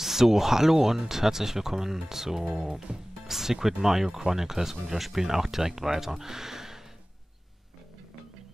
So, hallo und herzlich willkommen zu Secret Mario Chronicles und wir spielen auch direkt weiter.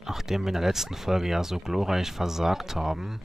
Nachdem wir in der letzten Folge ja so glorreich versagt haben,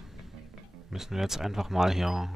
müssen wir jetzt einfach mal hier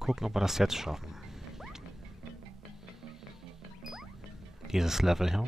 gucken, ob wir das jetzt schaffen. Dieses Level hier.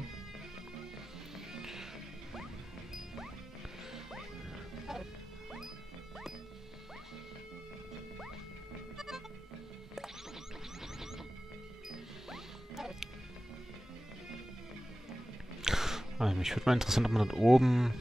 Also mich würde mal interessieren, ob man dort oben...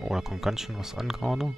Oh, da kommt ganz schön was an gerade.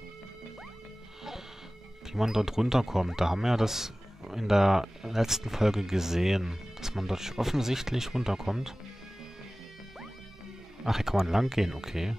Wie man dort runterkommt. Da haben wir ja das in der letzten Folge gesehen, dass man dort offensichtlich runterkommt. Ach, hier kann man lang gehen, okay.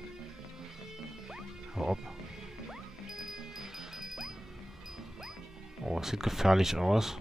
Hör ob. Oh, sieht gefährlich aus.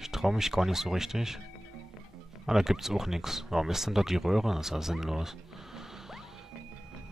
Ich traue mich gar nicht so richtig. Ah, da gibt's auch nichts. Warum ist denn dort die Röhre? Das ist ja sinnlos.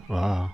Ah.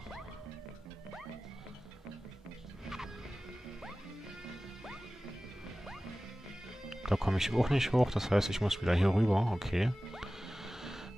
Da komme ich auch nicht hoch, das heißt, ich muss wieder hier rüber. Okay.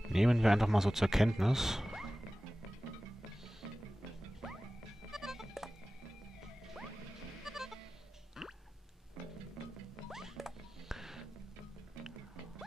Nehmen wir einfach mal so zur Kenntnis.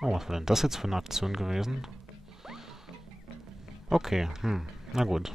Oh, was war denn das jetzt für eine Aktion gewesen? Okay, hm, na gut.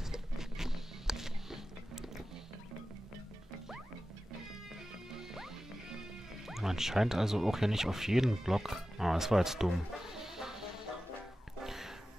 Man scheint also auch hier nicht auf jeden Block... Ah, das war jetzt dumm.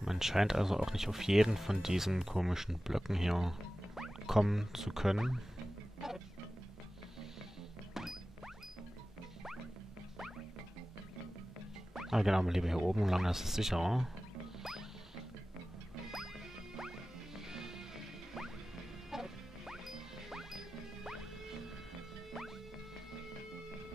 Man scheint also auch nicht auf jeden von diesen komischen Blöcken hier kommen zu können. Ah genau, wir leben hier oben lang, das ist sicherer.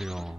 Dafür.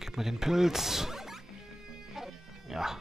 Gib mir den Pilz. Ja.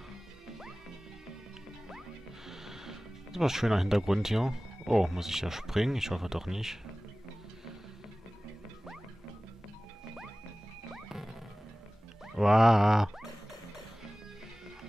Das war ein schöner Hintergrund hier. Oh, muss ich ja springen? Ich hoffe doch nicht. Wow.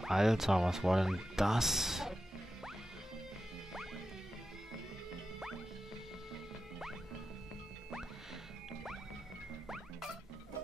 Alter, was war denn das?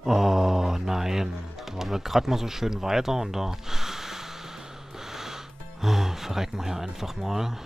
Oh, nein. Da waren wir gerade mal so schön weiter und da... Oh, verrecken wir hier einfach mal.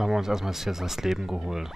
Dann haben wir uns erstmal jetzt das Leben geholt.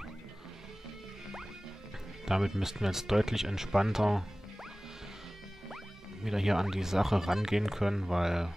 Damit müssten wir jetzt deutlich entspannter wieder hier an die Sache rangehen können, weil...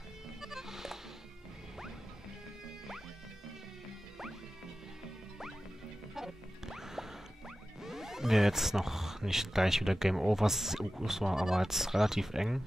wir jetzt noch nicht gleich wieder Game Over war, aber jetzt relativ eng.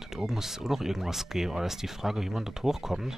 Dort oben muss es auch noch irgendwas geben, aber das ist die Frage, wie man dort hochkommt.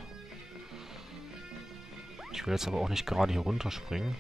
Ich will jetzt aber auch nicht gerade hier runterspringen.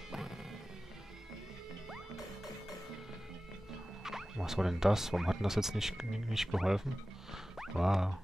Was war denn das? Warum hat denn das jetzt nicht, nicht geholfen? Wow.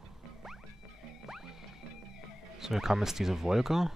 So, hier kam jetzt diese Wolke.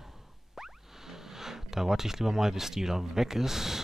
Da warte ich lieber mal, bis die wieder weg ist.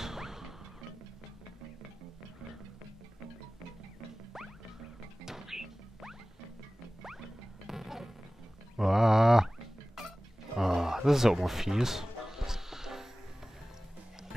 Das ist ja auch mal fies.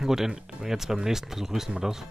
Gut, in, jetzt beim nächsten Versuch wissen wir das.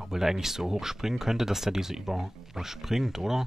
Obwohl er eigentlich so hoch springen könnte, dass er diese über, überspringt, oder?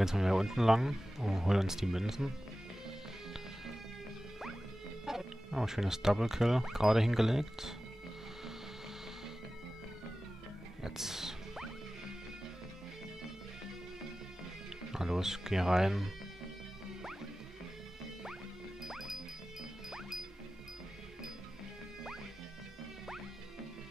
Gehen wir hier unten lang und holen uns die Münzen. Oh, schönes Double Kill gerade hingelegt. Jetzt. Na los, geh rein.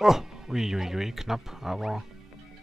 Oh, uiuiui, ui, knapp, aber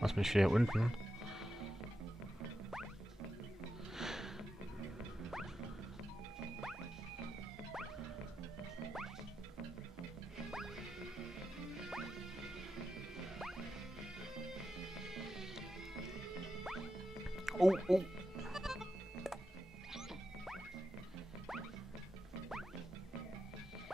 was mich hier unten.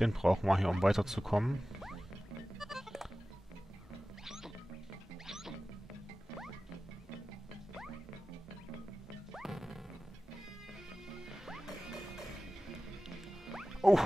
Den brauchen wir hier, um weiterzukommen. Oh.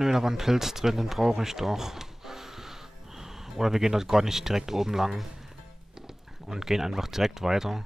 Nö, da war ein Pilz drin, den brauche ich doch. Oder wir gehen dort gar nicht direkt oben lang. Und gehen einfach direkt weiter.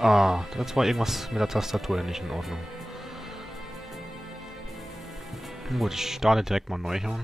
Ah, das war irgendwas mit der Tastatur nicht in Ordnung. Gut, ich starte direkt mal neu hier.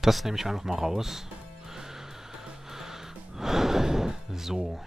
Das nehme ich einfach mal raus. So.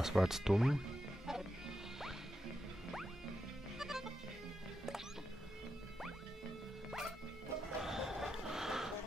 Das war jetzt dumm.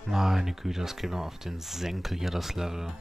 Meine Güte, das geht noch auf den Senkel hier, das Level.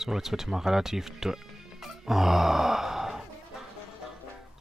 So, jetzt wird hier mal relativ... Oh.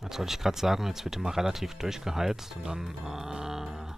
Jetzt wollte ich gerade sagen, jetzt wird hier mal relativ durchgeheizt und dann... Äh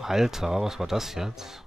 Alter, was war das jetzt?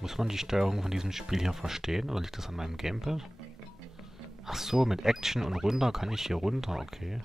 Muss man die Steuerung von diesem Spiel hier verstehen? Oder liegt das an meinem Gamepad? Ach so, mit Action und runter kann ich hier runter, okay.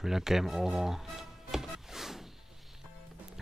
Schon wieder Game Over.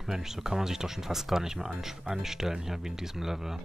Mensch, so kann man sich doch schon fast gar nicht mehr an anstellen hier wie in diesem Level.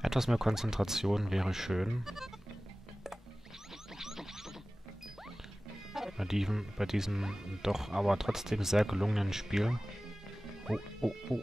Etwas mehr Konzentration wäre schön. Bei diesem, bei diesem doch aber trotzdem sehr gelungenen Spiel. Oh, oh, oh.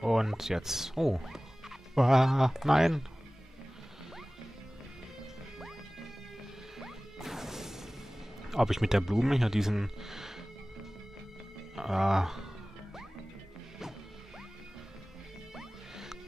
Und jetzt. Oh. Ah, nein. Ob ich mit der Blume hier diesen... Ah,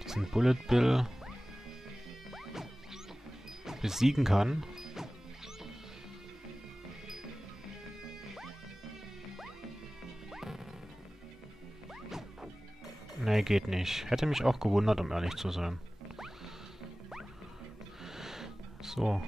diesen Bullet Bill besiegen kann. Nee, geht nicht. Hätte mich auch gewundert, um ehrlich zu sein. So.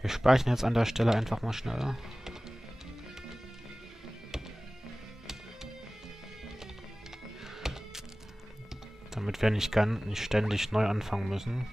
Wir speichern jetzt an der Stelle einfach mal schneller. Damit wir nicht, ganz, nicht ständig neu anfangen müssen.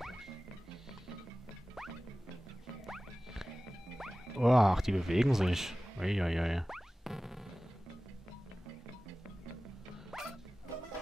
Oh, ach, die bewegen sich. Uiuiui.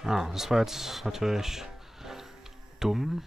Ah, das war jetzt natürlich dumm.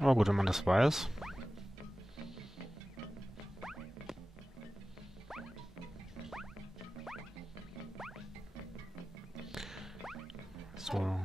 Aber gut, wenn man das weiß. So.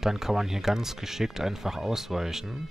Dann kann man hier ganz geschickt einfach ausweichen.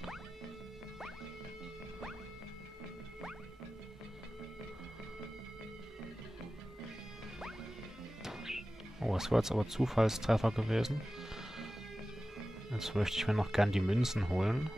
Das war jetzt aber Zufallstreffer gewesen. Jetzt möchte ich mir noch gern die Münzen holen.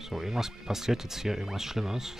So, irgendwas passiert jetzt hier, irgendwas Schlimmes.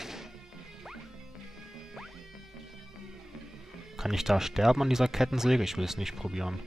Kann ich da sterben an dieser Kettensäge? Ich will es nicht probieren.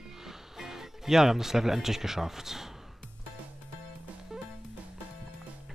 Ja, wir haben das Level endlich geschafft.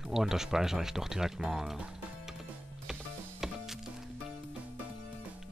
Und das speichere ich doch direkt mal.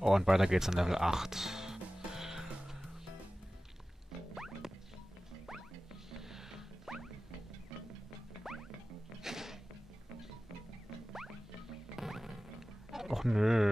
Und weiter geht's an Level 8. Och nö.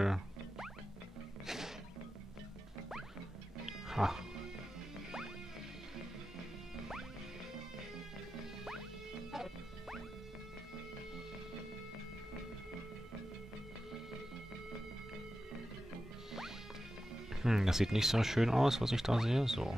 Das sieht nicht so schön aus, was ich da sehe. So.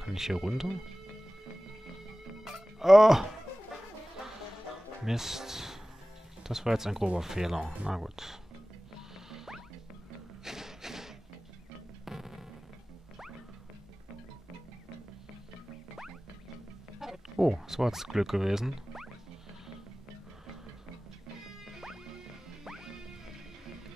Kann ich hier runter? Oh! Mist. Das war jetzt ein grober Fehler. Na gut. Oh, das war jetzt Glück gewesen.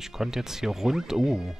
Ich konnte jetzt hier rund... Uh.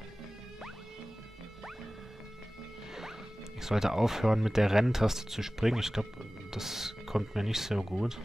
Ich sollte aufhören, mit der Renntaste zu springen. Ich glaube, das kommt mir nicht so gut.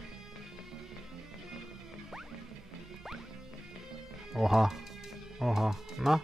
Oha. Oha. Na?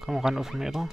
Komm ran auf den Meter.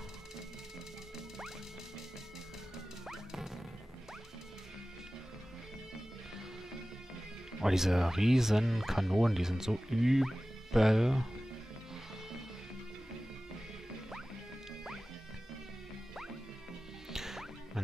Oh, diese riesen Kanonen, die sind so übel.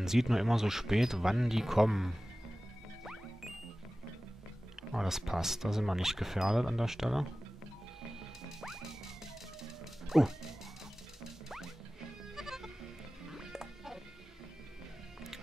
Man sieht nur immer so spät, wann die kommen. Oh, das passt. Da sind wir nicht gefährdet an der Stelle. Oh.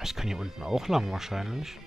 Ich kann hier unten auch lang wahrscheinlich.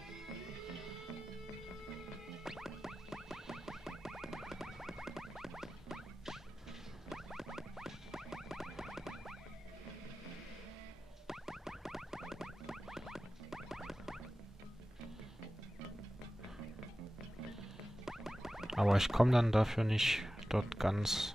Komme dann dafür nicht dort ganz...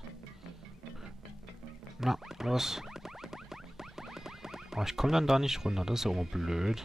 Na, los. Aber ich komme dann da nicht runter. Das ist ja immer blöd.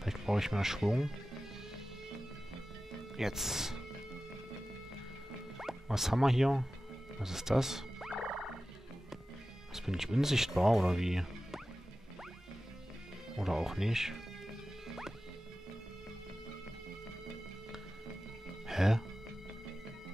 Vielleicht brauche ich mehr Schwung. Jetzt. Was haben wir hier? Was ist das? Jetzt bin ich unsichtbar, oder wie? Oder auch nicht. Hä?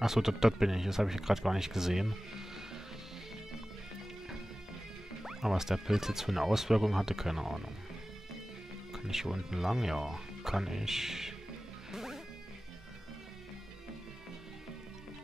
Achso, dort, dort bin ich. Das habe ich gerade gar nicht gesehen. Aber was der Pilz jetzt für eine Auswirkung hatte, keine Ahnung. Kann ich hier unten lang? Ja, kann ich.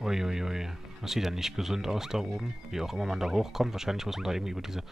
Uiuiui. Das sieht ja nicht gesund aus da oben. Wie auch immer man da hochkommt. Wahrscheinlich muss man da irgendwie über diese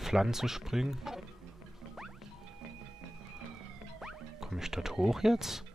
Pflanze springen. Komme ich dort hoch jetzt?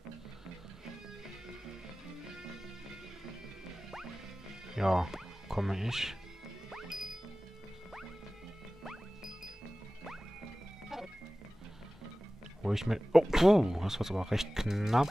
Ja, komme ich. Wo ich mir... Oh, puh, das war aber recht knapp.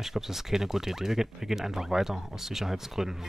Ich glaube, das ist keine gute Idee. Wir gehen, wir gehen einfach weiter, aus Sicherheitsgründen.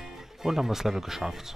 Und haben das Level geschafft.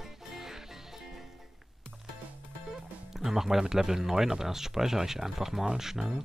Wir machen weiter mit Level 9, aber erst speichere ich einfach mal schnell.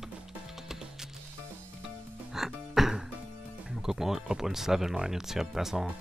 mal gucken, ob uns Level 9 jetzt hier besser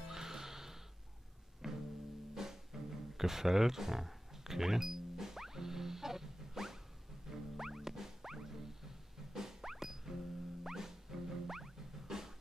gefällt. Okay.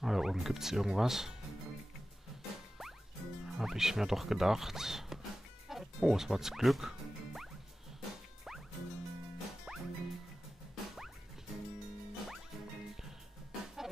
Ah, da oben gibt es irgendwas. Habe ich mir doch gedacht. Oh, es war zu Glück.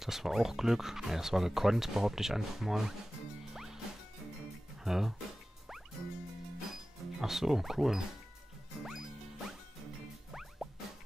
Das war auch Glück. Ja, das war gekonnt, behaupte ich einfach mal. Ja. Ach so, cool.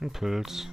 Ein Pilz.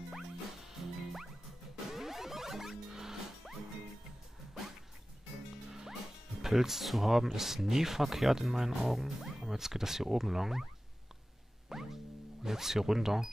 Ein Pilz zu haben ist nie verkehrt in meinen Augen. Aber jetzt geht das hier oben lang. Und jetzt hier runter.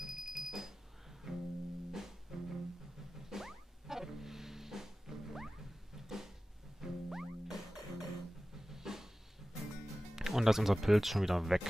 Und da ist unser Pilz schon wieder weg.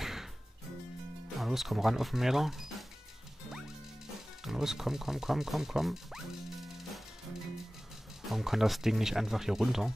Na los, komm ran auf den Meter. Los, komm, komm, komm, komm, komm. Warum kann das Ding nicht einfach hier runter?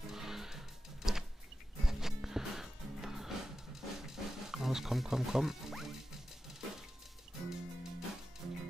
Los, komm, komm, komm.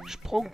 Sprung!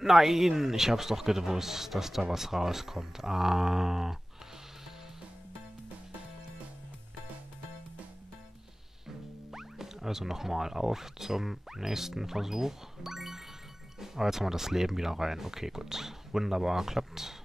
Nein! Ich hab's doch gewusst, dass da was rauskommt. Ah. Also nochmal auf zum nächsten Versuch. Aber jetzt haben wir das Leben wieder rein. Okay, gut. Wunderbar, klappt.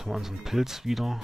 Was haben wir unseren Pilz wieder?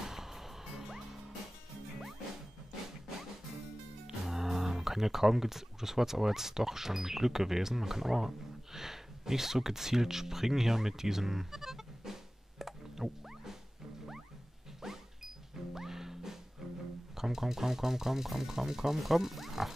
Ah, man kann ja kaum... Das war jetzt aber jetzt doch schon Glück gewesen. Man kann aber nicht so gezielt springen hier mit diesem... Oh. Komm, komm, komm, komm, komm, komm, komm, komm, komm. Ah.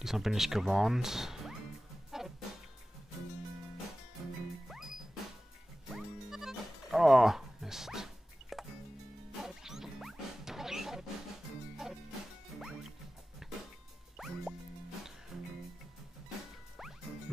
Diesmal bin ich gewarnt.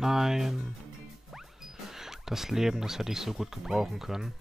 Nein. Das Leben, das hätte ich so gut gebrauchen können.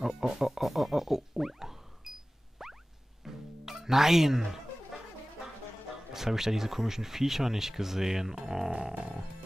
Oh, oh, oh, oh, oh, oh, oh. oh. Nein! Jetzt habe ich da diese komischen Viecher nicht gesehen. Oh.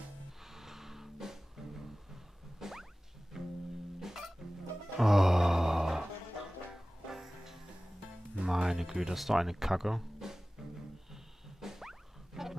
Güte, das ist doch eine Kacke.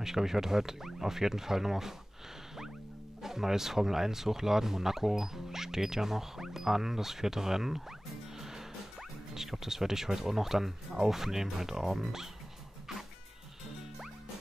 Ich glaube, ich werde heute auf jeden Fall nochmal neues Formel 1 hochladen. Monaco steht ja noch an, das vierte Rennen. Ich glaube, das werde ich heute auch noch dann aufnehmen, heute Abend.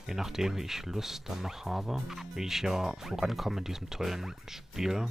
Je nachdem, wie ich Lust dann noch habe. Wie ich ja vorankomme in diesem tollen Spiel.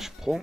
Sprung.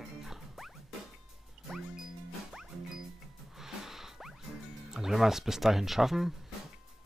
Wenn wir es bis dahin schaffen...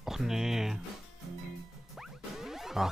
Och nee. Ah.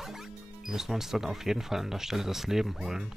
Müssen wir uns dann auf jeden Fall an der Stelle das Leben holen.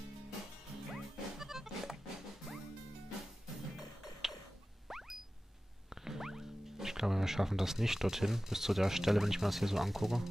glaube, wir schaffen das nicht dorthin, bis zu der Stelle, wenn ich mir das hier so angucke.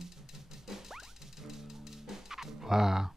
Wow.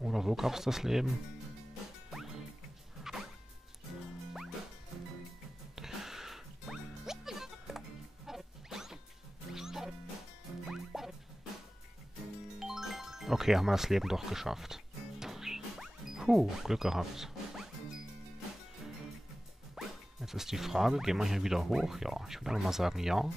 Oder wo gab es das Leben? Okay, haben wir das Leben doch geschafft. Puh, Glück gehabt. Jetzt ist die Frage, gehen wir hier wieder hoch? Ja, ich würde einfach mal sagen ja.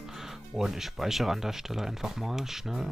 Und ich speichere an der Stelle einfach mal schnell.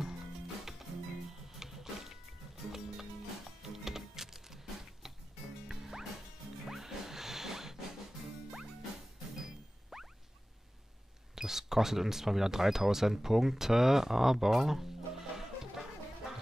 Das kostet uns zwar wieder 3000 Punkte, aber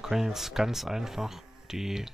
können jetzt ganz einfach die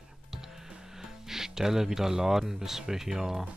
Stelle wieder laden, bis wir hier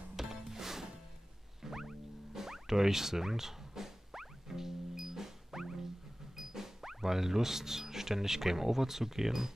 durch sind. Weil Lust, ständig Game Over zu gehen,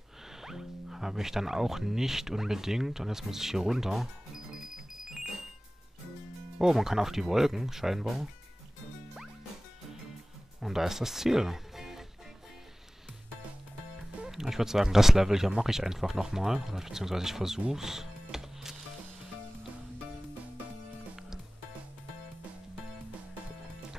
habe ich dann auch nicht unbedingt. Und jetzt muss ich hier runter. Oh, man kann auf die Wolken, scheinbar. Und da ist das Ziel. Ich würde sagen, das Level hier mache ich einfach nochmal. Beziehungsweise ich versuch's.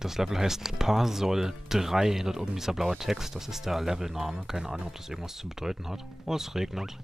Das Level heißt Parsol 3. Dort oben dieser blaue Text. Das ist der Levelname. Keine Ahnung, ob das irgendwas zu bedeuten hat. Oh, es regnet.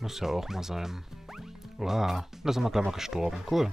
Muss ja auch mal sein. Wow. Da sind wir gleich mal gestorben. Cool.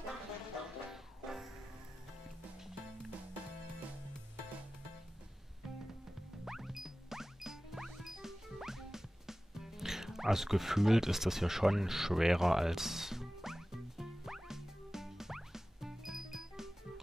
Also gefühlt ist das ja schon schwerer als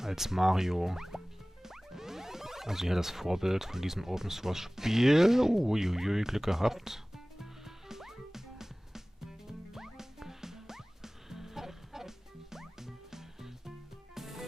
als Mario. Also hier das Vorbild von diesem Open Source Spiel. Uiuiui, Glück gehabt.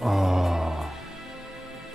Oh.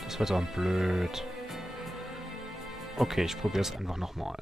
Das wird auch blöd. Okay, ich probiere es einfach nochmal.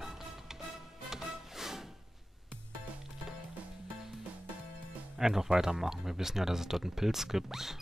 Einfach weitermachen. Wir wissen ja, dass es dort einen Pilz gibt.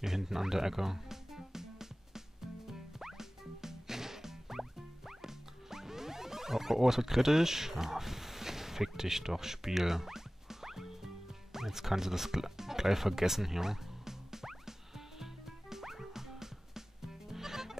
Hier hinten an der Ecke. Oh, oh, oh, es wird kritisch. Oh, fick dich doch, Spiel. Jetzt kannst du das gleich vergessen hier.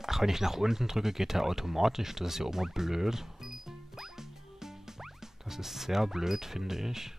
Ach, wenn ich nach unten drücke, geht der automatisch. Das ist ja immer blöd. Das ist sehr blöd, finde ich.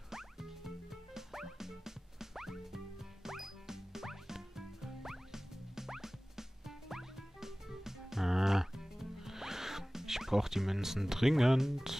Münzen dringend.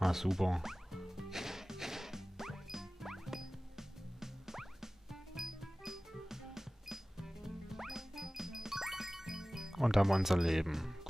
Ah, super. Und haben wir unser Leben.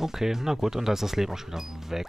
Okay, na gut, und da ist das Leben auch schon wieder weg.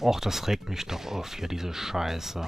Och, das regt mich doch auf hier, diese Scheiße.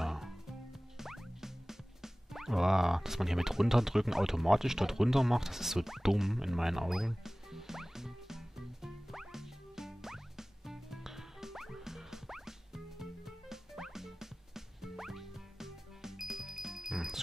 Oh, dass man hier mit runterdrücken automatisch dort runter macht, das ist so dumm in meinen Augen.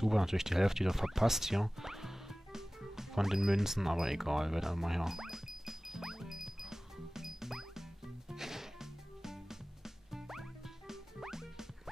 Super, natürlich die Hälfte wieder verpasst hier. Von den Münzen, aber egal, wird einmal hier.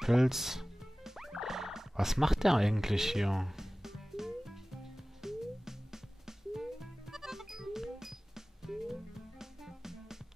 Pilz. Was macht der eigentlich hier?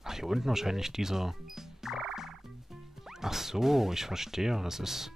Ach, hier unten wahrscheinlich diese... Ach so, ich verstehe. Das ist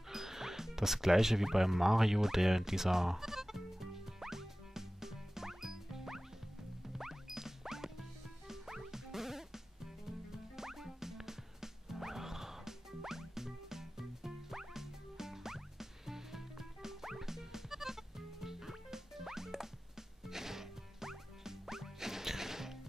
das gleiche wie bei Mario, der dieser...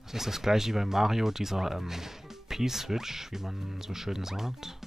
Das ist das gleiche wie bei Mario, dieser ähm, P-Switch, wie man so schön sagt.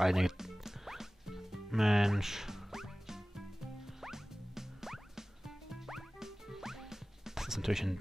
einige... Mensch. Das ist natürlich ein...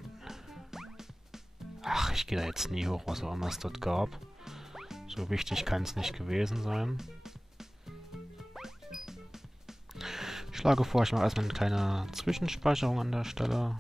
Ach, ich gehe da jetzt nie hoch, was auch immer es dort gab. So wichtig kann es nicht gewesen sein. Ich schlage vor, ich mache erstmal eine kleine Zwischenspeicherung an der Stelle.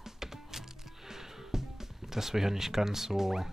Dass wir hier nicht ganz so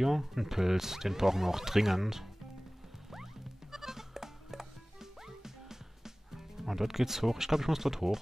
hier? Ein Pilz. Den brauchen wir auch dringend. Und dort geht's hoch. Ich glaube, ich muss dort hoch.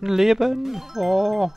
Ein Leben! Oh!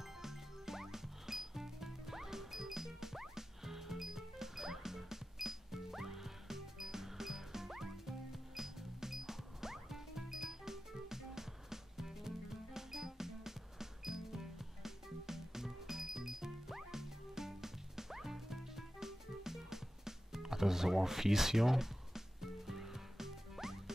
Das ist aber fies hier.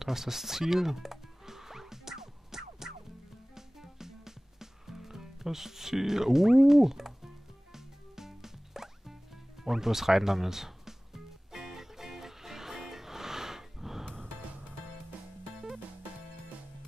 Da ist das Ziel. Das Ziel. Uh! Und bloß rein damit.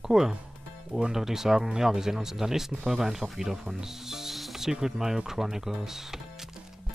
Cool. Und da würde ich sagen, ja, wir sehen uns in der nächsten Folge einfach wieder von Secret Mario Chronicles.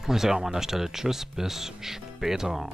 Und ich sage auch mal an der Stelle Tschüss, bis später.